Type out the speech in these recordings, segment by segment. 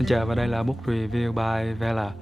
Xin chào và đây là Book Review by Vela.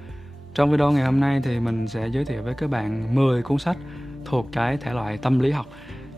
Trong video ngày hôm nay thì mình sẽ giới thiệu với các bạn 10 cuốn sách thuộc cái thể loại tâm lý học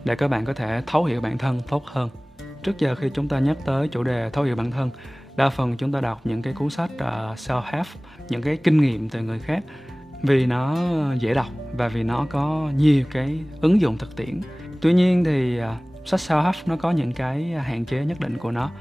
để các bạn có thể thấu hiểu bản thân tốt hơn. Trước giờ khi chúng ta nhắc tới chủ đề thấu hiểu bản thân, đa phần chúng ta đọc những cái cuốn sách uh, self-help, những cái kinh nghiệm từ người khác vì nó dễ đọc và vì nó có nhiều cái ứng dụng thực tiễn. Tuy nhiên thì uh, sách self-help nó có những cái hạn chế nhất định của nó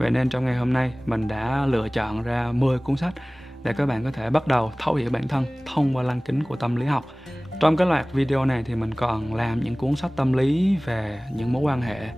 Vậy nên trong ngày hôm nay mình đã lựa chọn ra 10 cuốn sách để các bạn có thể bắt đầu thấu hiểu bản thân thông qua lăng kính của tâm lý học. Trong cái loạt video này thì mình còn làm những cuốn sách tâm lý về những mối quan hệ,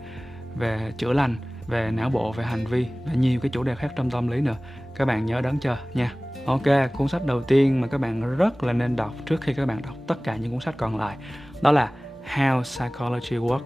về chữa lành, về não bộ, về hành vi và nhiều cái chủ đề khác trong tâm lý nữa. Các bạn nhớ đón chờ nha. Ok, cuốn sách đầu tiên mà các bạn rất là nên đọc trước khi các bạn đọc tất cả những cuốn sách còn lại đó là How Psychology Work.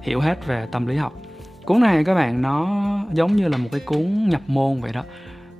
Hiểu hết về tâm lý học cuốn này các bạn, nó giống như là một cái cuốn nhập môn vậy đó.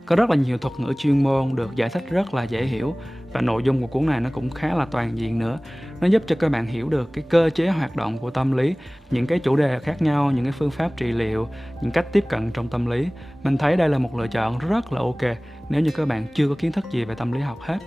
Có rất là nhiều thuật ngữ chuyên môn được giải thích rất là dễ hiểu và nội dung của cuốn này nó cũng khá là toàn diện nữa. Nó giúp cho các bạn hiểu được cái cơ chế hoạt động của tâm lý, những cái chủ đề khác nhau, những cái phương pháp trị liệu, những cách tiếp cận trong tâm lý. Mình thấy đây là một lựa chọn rất là ok nếu như các bạn chưa có kiến thức gì về tâm lý học hết.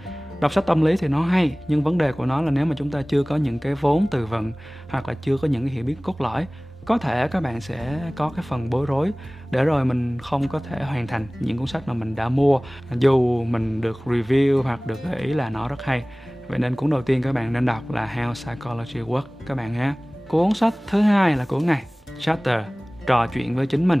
Đọc sách tâm lý thì nó hay, nhưng vấn đề của nó là nếu mà chúng ta chưa có những cái vốn từ vựng hoặc là chưa có những cái hiểu biết cốt lõi có thể các bạn sẽ có cái phần bối rối để rồi mình không có thể hoàn thành những cuốn sách mà mình đã mua. Dù mình được review hoặc được gợi ý là nó rất hay. Vậy nên cuốn đầu tiên các bạn nên đọc là How Psychology Works, các bạn nhé. Cuốn sách thứ hai là cuốn này Chatter trò chuyện với chính mình.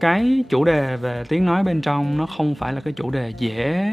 Cái chủ đề về tiếng nói bên trong nó không phải là cái chủ đề dễ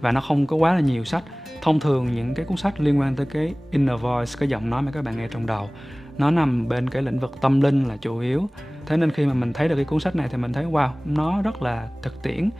và nó không có quá là nhiều sách. Thông thường những cái cuốn sách liên quan tới cái inner voice, cái giọng nói mà các bạn nghe trong đầu nó nằm bên cái lĩnh vực tâm linh là chủ yếu. Thế nên khi mà mình thấy được cái cuốn sách này thì mình thấy, wow, nó rất là thực tiễn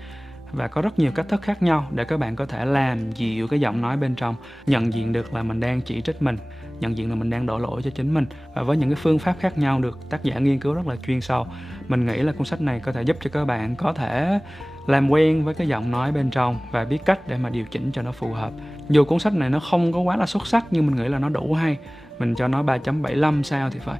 và có rất nhiều cách thức khác nhau để các bạn có thể làm dịu cái giọng nói bên trong. Nhận diện được là mình đang chỉ trích mình, nhận diện là mình đang đổ lỗi cho chính mình và với những cái phương pháp khác nhau được tác giả nghiên cứu rất là chuyên sâu. Mình nghĩ là cuốn sách này có thể giúp cho các bạn có thể làm quen với cái giọng nói bên trong và biết cách để mà điều chỉnh cho nó phù hợp. Dù cuốn sách này nó không có quá là xuất sắc nhưng mình nghĩ là nó đủ hay mình cho nó 3.75 sao thì phải.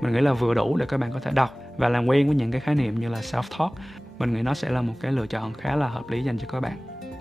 Mình nghĩ là vừa đủ để các bạn có thể đọc và làm quen với những cái khái niệm như là self talk mình nghĩ nó sẽ là một cái lựa chọn khá là hợp lý dành cho các bạn.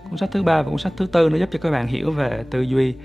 Cuốn sách thứ ba và cuốn sách thứ tư nó giúp cho các bạn hiểu về tư duy.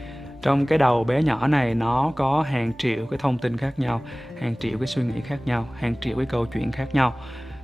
Trong cái đầu bé nhỏ này, nó có hàng triệu cái thông tin khác nhau, hàng triệu cái suy nghĩ khác nhau, hàng triệu cái câu chuyện khác nhau.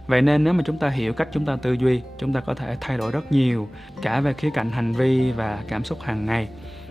Vậy nên nếu mà chúng ta hiểu cách chúng ta tư duy, chúng ta có thể thay đổi rất nhiều, cả về khía cạnh hành vi và cảm xúc hàng ngày.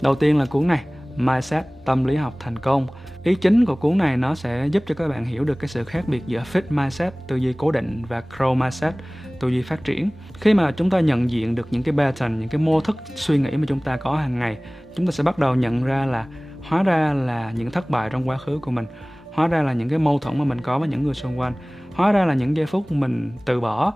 Đầu tiên là cuốn này mindset, tâm lý học thành công. Ý chính của cuốn này nó sẽ giúp cho các bạn hiểu được cái sự khác biệt giữa fixed mindset, tư duy cố định và growth mindset, tư duy phát triển. Khi mà chúng ta nhận diện được những cái pattern, những cái mô thức suy nghĩ mà chúng ta có hàng ngày, chúng ta sẽ bắt đầu nhận ra là, hóa ra là những thất bại trong quá khứ của mình. Hóa ra là những cái mâu thuẫn mà mình có với những người xung quanh hóa ra là những giây phút mình từ bỏ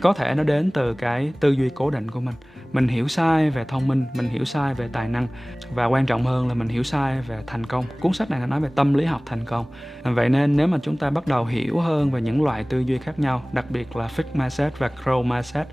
có thể nó đến từ cái tư duy cố định của mình. Mình hiểu sai về thông minh, mình hiểu sai về tài năng, và quan trọng hơn là mình hiểu sai về thành công. Cuốn sách này là nói về tâm lý học thành công. Vậy nên nếu mà chúng ta bắt đầu hiểu hơn về những loại tư duy khác nhau, đặc biệt là fixed mindset và growth mindset,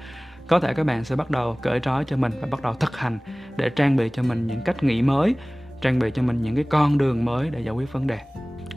có thể các bạn sẽ bắt đầu cởi trói cho mình và bắt đầu thực hành để trang bị cho mình những cách nghĩ mới, trang bị cho mình những cái con đường mới để giải quyết vấn đề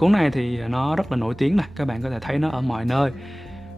cuốn này thì nó rất là nổi tiếng nè, các bạn có thể thấy nó ở mọi nơi.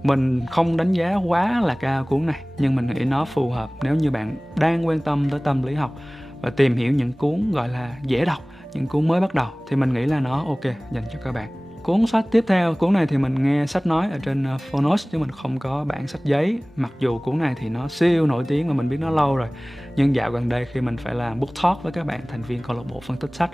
Mình không đánh giá quá là cao cuốn này, nhưng mình nghĩ nó phù hợp nếu như bạn đang quan tâm tới tâm lý học và tìm hiểu những cuốn gọi là dễ đọc, những cuốn mới bắt đầu, thì mình nghĩ là nó ok dành cho các bạn. Cuốn sách tiếp theo, cuốn này thì mình nghe sách nói ở trên ờ, phonos chứ mình không có bản sách giấy. Mặc dù cuốn này thì nó siêu nổi tiếng và mình biết nó lâu rồi, nhưng dạo gần đây khi mình phải làm book talk với các bạn thành viên câu lạc bộ phân tích sách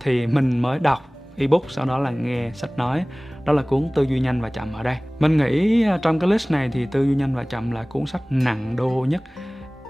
thì mình mới đọc ebook, sau đó là nghe sách nói. Đó là cuốn tư duy nhanh và chậm ở đây. Mình nghĩ à, trong cái list này thì tư duy nhanh và chậm là cuốn sách nặng đô nhất,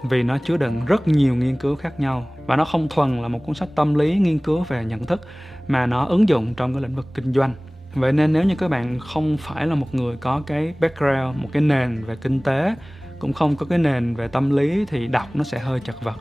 vì nó chứa đựng rất nhiều nghiên cứu khác nhau. Và nó không thuần là một cuốn sách tâm lý nghiên cứu về nhận thức, mà nó ứng dụng trong cái lĩnh vực kinh doanh. Vậy nên nếu như các bạn không phải là một người có cái background, một cái nền về kinh tế, cũng không có cái nền về tâm lý, thì đọc nó sẽ hơi chật vật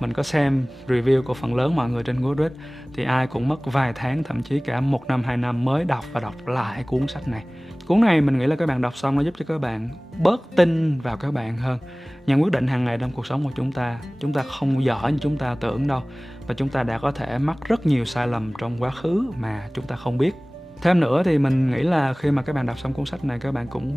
mình có xem review của phần lớn mọi người trên Goodreads, thì ai cũng mất vài tháng, thậm chí cả một năm, hai năm mới đọc và đọc lại cuốn sách này. Cuốn này mình nghĩ là các bạn đọc xong nó giúp cho các bạn bớt tin vào các bạn hơn. Những quyết định hàng ngày trong cuộc sống của chúng ta chúng ta không giỏi như chúng ta tưởng đâu, và chúng ta đã có thể mắc rất nhiều sai lầm trong quá khứ mà chúng ta không biết. Thêm nữa thì mình nghĩ là khi mà các bạn đọc xong cuốn sách này, các bạn cũng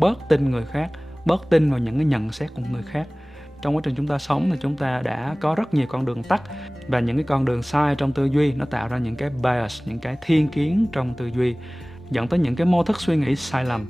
bớt tin người khác, bớt tin vào những cái nhận xét của người khác trong quá trình chúng ta sống thì chúng ta đã có rất nhiều con đường tắt và những cái con đường sai trong tư duy nó tạo ra những cái bias những cái thiên kiến trong tư duy dẫn tới những cái mô thức suy nghĩ sai lầm.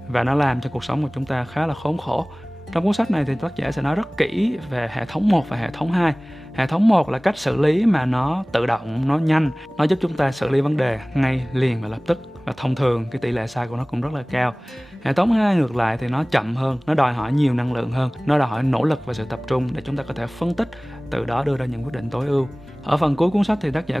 Và nó làm cho cuộc sống của chúng ta khá là khốn khổ. Trong cuốn sách này thì tác giả sẽ nói rất kỹ về hệ thống 1 và hệ thống 2. Hệ thống 1 là cách xử lý mà nó tự động, nó nhanh, nó giúp chúng ta xử lý vấn đề ngay liền và lập tức và thông thường cái tỷ lệ sai của nó cũng rất là cao. Hệ thống hai ngược lại thì nó chậm hơn, nó đòi hỏi nhiều năng lượng hơn, nó đòi hỏi nỗ lực và sự tập trung để chúng ta có thể phân tích, từ đó đưa ra những quyết định tối ưu. Ở phần cuối cuốn sách thì tác giả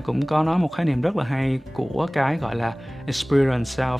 cũng có nói một khái niệm rất là hay của cái gọi là experience self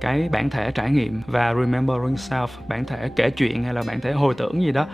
cái bản thể trải nghiệm và remembering self bản thể kể chuyện hay là bản thể hồi tưởng gì đó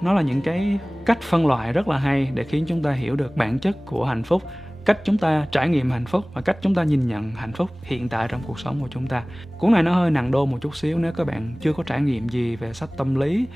nó là những cái cách phân loại rất là hay để khiến chúng ta hiểu được bản chất của hạnh phúc cách chúng ta trải nghiệm hạnh phúc và cách chúng ta nhìn nhận hạnh phúc hiện tại trong cuộc sống của chúng ta. Cuốn này nó hơi nặng đô một chút xíu nếu các bạn chưa có trải nghiệm gì về sách tâm lý.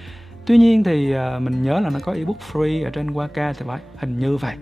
Tuy nhiên thì à, mình nhớ là nó có ebook free ở trên Waka thì phải, hình như vậy.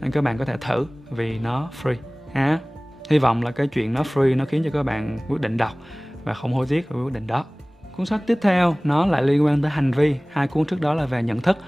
Nên các bạn có thể thử vì nó free. Ha? Hy vọng là cái chuyện nó free nó khiến cho các bạn quyết định đọc và không hối tiếc về quyết định đó. Cuốn sách tiếp theo nó lại liên quan tới hành vi. Hai cuốn trước đó là về nhận thức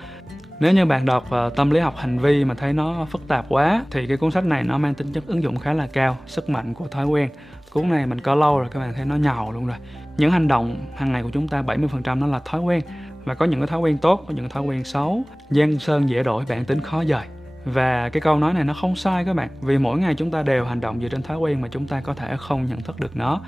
nếu như bạn đọc uh, tâm lý học hành vi mà thấy nó phức tạp quá thì cái cuốn sách này nó mang tính chất ứng dụng khá là cao sức mạnh của thói quen. Cuốn này mình có lâu rồi các bạn thấy nó nhàu luôn rồi. Những hành động hàng ngày của chúng ta 70% nó là thói quen và có những cái thói quen tốt có những cái thói quen xấu. Gian sơn dễ đổi bản tính khó dời. Và cái câu nói này nó không sai các bạn vì mỗi ngày chúng ta đều hành động dựa trên thói quen mà chúng ta có thể không nhận thức được nó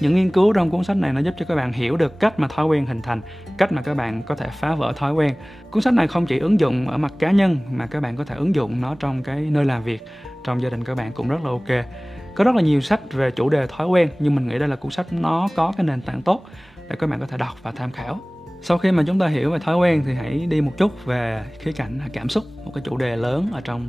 những nghiên cứu trong cuốn sách này nó giúp cho các bạn hiểu được cách mà thói quen hình thành, cách mà các bạn có thể phá vỡ thói quen. Cuốn sách này không chỉ ứng dụng ở mặt cá nhân mà các bạn có thể ứng dụng nó trong cái nơi làm việc, trong gia đình các bạn cũng rất là ok. Có rất là nhiều sách về chủ đề thói quen, nhưng mình nghĩ đây là cuốn sách nó có cái nền tảng tốt để các bạn có thể đọc và tham khảo. Sau khi mà chúng ta hiểu về thói quen thì hãy đi một chút về khía cạnh cảm xúc, một cái chủ đề lớn ở trong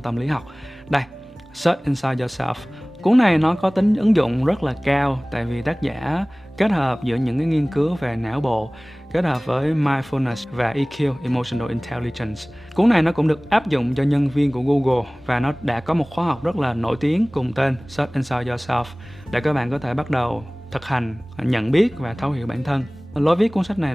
tâm lý học. Đây search inside yourself. Cuốn này nó có tính ứng dụng rất là cao, tại vì tác giả kết hợp giữa những cái nghiên cứu về não bộ, kết hợp với mindfulness và EQ emotional intelligence. Cuốn này nó cũng được áp dụng cho nhân viên của Google và nó đã có một khóa học rất là nổi tiếng cùng tên Search Inside Yourself, để các bạn có thể bắt đầu thực hành, nhận biết và thấu hiểu bản thân lối viết cuốn sách này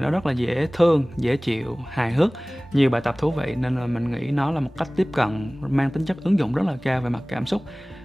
nó rất là dễ thương, dễ chịu, hài hước, nhiều bài tập thú vị, nên là mình nghĩ nó là một cách tiếp cận, mang tính chất ứng dụng rất là cao về mặt cảm xúc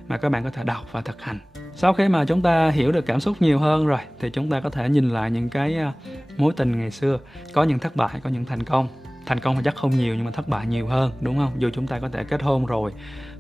mà các bạn có thể đọc và thực hành. Sau khi mà chúng ta hiểu được cảm xúc nhiều hơn rồi, thì chúng ta có thể nhìn lại những cái à, mối tình ngày xưa. Có những thất bại, có những thành công. Thành công thì chắc không nhiều, nhưng mà thất bại nhiều hơn, đúng không? Dù chúng ta có thể kết hôn rồi,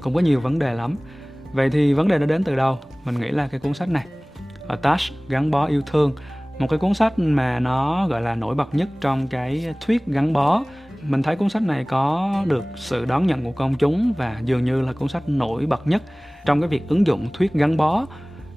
cũng có nhiều vấn đề lắm. Vậy thì vấn đề nó đến từ đâu? Mình nghĩ là cái cuốn sách này. Attach gắn bó yêu thương một cái cuốn sách mà nó, gọi là, nổi bật nhất trong cái thuyết gắn bó. Mình thấy cuốn sách này có được sự đón nhận của công chúng và dường như là cuốn sách nổi bật nhất trong cái việc ứng dụng thuyết gắn bó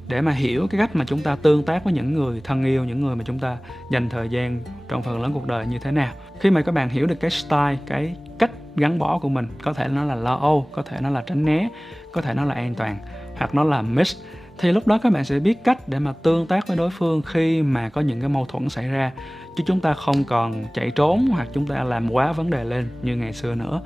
để mà hiểu cái cách mà chúng ta tương tác với những người thân yêu, những người mà chúng ta dành thời gian trong phần lớn cuộc đời như thế nào. Khi mà các bạn hiểu được cái style, cái cách gắn bó của mình, có thể nó là lo âu, có thể nó là tránh né, có thể nó là an toàn, hoặc nó là mix thì lúc đó các bạn sẽ biết cách để mà tương tác với đối phương khi mà có những cái mâu thuẫn xảy ra. Chứ chúng ta không còn chạy trốn hoặc chúng ta làm quá vấn đề lên như ngày xưa nữa.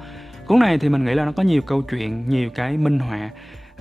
Cuốn này thì mình nghĩ là nó có nhiều câu chuyện nhiều cái minh họa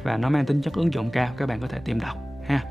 và nó mang tính chất ứng dụng cao các bạn có thể tìm đọc ha.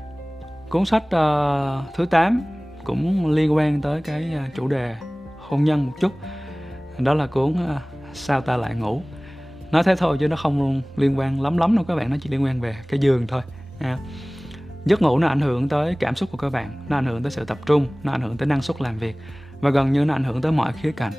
Cuốn sách uh, thứ 8 cũng liên quan tới cái ờ, chủ đề hôn nhân một chút. Đó là cuốn uh, sao ta lại ngủ? Nói thế thôi chứ nó không liên quan lắm lắm đâu các bạn nó chỉ liên quan về cái giường thôi ha. giấc ngủ nó ảnh hưởng tới cảm xúc của các bạn, nó ảnh hưởng tới sự tập trung, nó ảnh hưởng tới năng suất làm việc, và gần như nó ảnh hưởng tới mọi khía cạnh.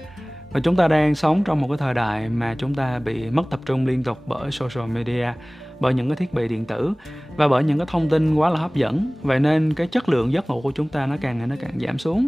Và chúng ta đang sống trong một cái thời đại mà chúng ta bị mất tập trung liên tục bởi social media, bởi những cái thiết bị điện tử, và bởi những cái thông tin quá là hấp dẫn. Vậy nên cái chất lượng giấc ngủ của chúng ta nó càng ngày nó càng giảm xuống.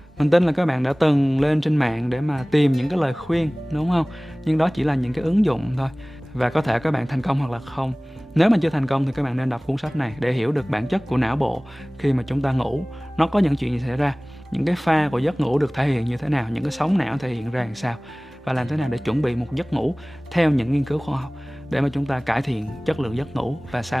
Mình tin là các bạn đã từng lên trên mạng để mà tìm những cái lời khuyên, đúng không? Nhưng đó chỉ là những cái ứng dụng thôi, và có thể các bạn thành công hoặc là không nếu mà chưa thành công thì các bạn nên đọc cuốn sách này để hiểu được bản chất của não bộ khi mà chúng ta ngủ. Nó có những chuyện gì xảy ra? Những cái pha của giấc ngủ được thể hiện như thế nào? Những cái sóng não thể hiện ra làm sao? Và làm thế nào để chuẩn bị một giấc ngủ theo những nghiên cứu khoa học để mà chúng ta cải thiện chất lượng giấc ngủ và xa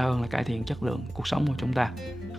hơn là cải thiện chất lượng cuộc sống của chúng ta?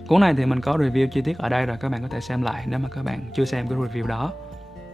Cuốn này thì mình có review chi tiết ở đây rồi, các bạn có thể xem lại nếu mà các bạn chưa xem cái review đó.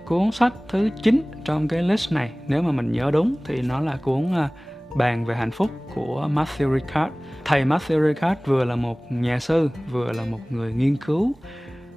Cuốn sách thứ 9 trong cái list này, nếu mà mình nhớ đúng thì nó là cuốn à, bàn về hạnh phúc của Matthew Ricard. Thầy Matthew Ricard vừa là một nhà sư, vừa là một người nghiên cứu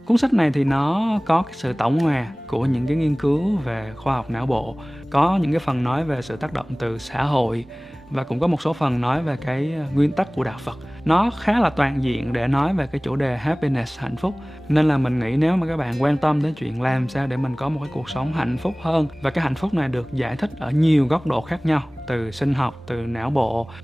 cuốn sách này thì nó có cái sự tổng hòa của những cái nghiên cứu về khoa học não bộ có những cái phần nói về sự tác động từ xã hội và cũng có một số phần nói về cái nguyên tắc của đạo Phật. Nó khá là toàn diện để nói về cái chủ đề happiness hạnh phúc. Nên là mình nghĩ nếu mà các bạn quan tâm đến chuyện làm sao để mình có một cái cuộc sống hạnh phúc hơn và cái hạnh phúc này được giải thích ở nhiều góc độ khác nhau, từ sinh học, từ não bộ,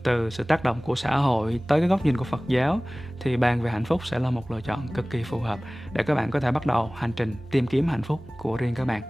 từ sự tác động của xã hội tới cái góc nhìn của Phật giáo thì bàn về hạnh phúc sẽ là một lựa chọn cực kỳ phù hợp để các bạn có thể bắt đầu hành trình tìm kiếm hạnh phúc của riêng các bạn.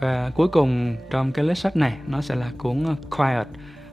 Và cuối cùng trong cái list sách này nó sẽ là cuốn Quiet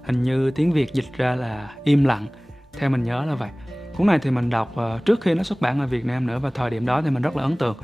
hình như tiếng việt dịch ra là im lặng. Theo mình nhớ là vậy. Cuốn này thì mình đọc ờ, trước khi nó xuất bản ở Việt Nam nữa và thời điểm đó thì mình rất là ấn tượng.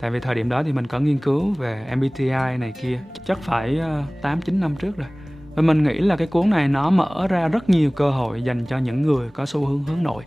Tại vì thời điểm đó thì mình có nghiên cứu về MBTI này kia chắc phải ờ, tám 8 9 năm trước rồi và mình nghĩ là cái cuốn này nó mở ra rất nhiều cơ hội dành cho những người có xu hướng hướng nội.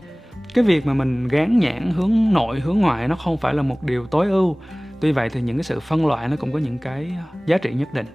Cái việc mà mình gán nhãn hướng nội, hướng ngoại nó không phải là một điều tối ưu. Tuy vậy thì những cái sự phân loại nó cũng có những cái giá trị nhất định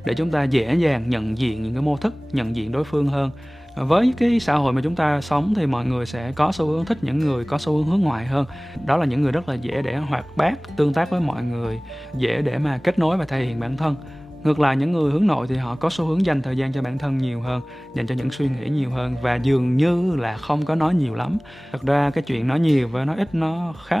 để chúng ta dễ dàng nhận diện những cái mô thức, nhận diện đối phương hơn. Với cái xã hội mà chúng ta sống thì mọi người sẽ có xu hướng thích những người có xu hướng hướng ngoại hơn. Đó là những người rất là dễ để hoạt bát, tương tác với mọi người, dễ để mà kết nối và thể hiện bản thân ngược lại, những người hướng nội thì họ có xu hướng dành thời gian cho bản thân nhiều hơn, dành cho những suy nghĩ nhiều hơn và dường như là không có nói nhiều lắm. Thật ra cái chuyện nói nhiều và nói ít nó khá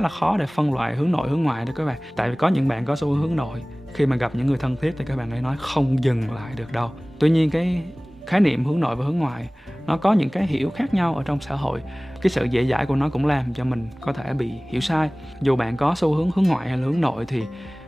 là khó để phân loại hướng nội, hướng ngoại đó các bạn. Tại vì có những bạn có xu hướng hướng nội, khi mà gặp những người thân thiết thì các bạn ấy nói không dừng lại được đâu. Tuy nhiên cái khái niệm hướng nội và hướng ngoại, nó có những cái hiểu khác nhau ở trong xã hội. Cái sự dễ dãi của nó cũng làm cho mình có thể bị hiểu sai. Dù bạn có xu hướng hướng ngoại hay là hướng nội thì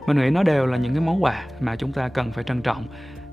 mình nghĩ nó đều là những cái món quà mà chúng ta cần phải trân trọng.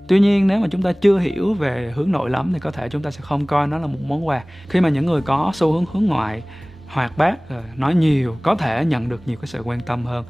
Tuy nhiên, nếu mà chúng ta chưa hiểu về hướng nội lắm thì có thể chúng ta sẽ không coi nó là một món quà. Khi mà những người có xu hướng hướng ngoại, hoạt bát ờ, nói nhiều, có thể nhận được nhiều cái sự quan tâm hơn,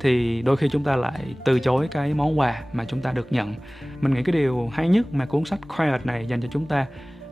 thì đôi khi chúng ta lại từ chối cái món quà mà chúng ta được nhận. Mình nghĩ cái điều hay nhất mà cuốn sách Quiet này dành cho chúng ta,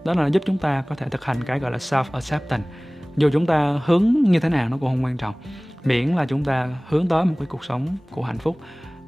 đó là giúp chúng ta có thể thực hành cái gọi là self acceptance dù chúng ta hướng như thế nào nó cũng không quan trọng miễn là chúng ta hướng tới một cái cuộc sống của hạnh phúc,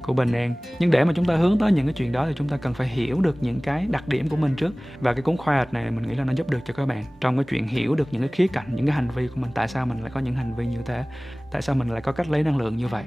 của bình an. Nhưng để mà chúng ta hướng tới những cái chuyện đó thì chúng ta cần phải hiểu được những cái đặc điểm của mình trước. Và cái cuốn khoa học này mình nghĩ là nó giúp được cho các bạn trong cái chuyện hiểu được những cái khía cạnh, những cái hành vi của mình, tại sao mình lại có những hành vi như thế, tại sao mình lại có cách lấy năng lượng như vậy.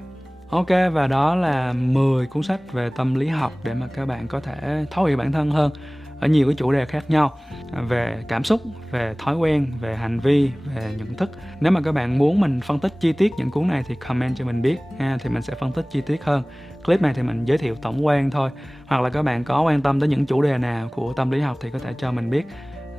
Ok, và đó là 10 cuốn sách về tâm lý học để mà các bạn có thể thấu hiểu bản thân hơn ở nhiều cái chủ đề khác nhau à, về cảm xúc, về thói quen, về hành vi, về nhận thức. Nếu mà các bạn muốn mình phân tích chi tiết những cuốn này thì comment cho mình biết ha, thì mình sẽ phân tích chi tiết hơn. Clip này thì mình giới thiệu tổng quan thôi. Hoặc là các bạn có quan tâm tới những chủ đề nào của tâm lý học thì có thể cho mình biết.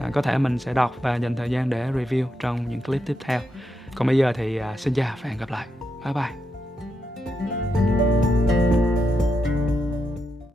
À, có thể mình sẽ đọc và dành thời gian để review trong những clip tiếp theo. Còn bây giờ thì à, xin chào và hẹn gặp lại. Bye bye.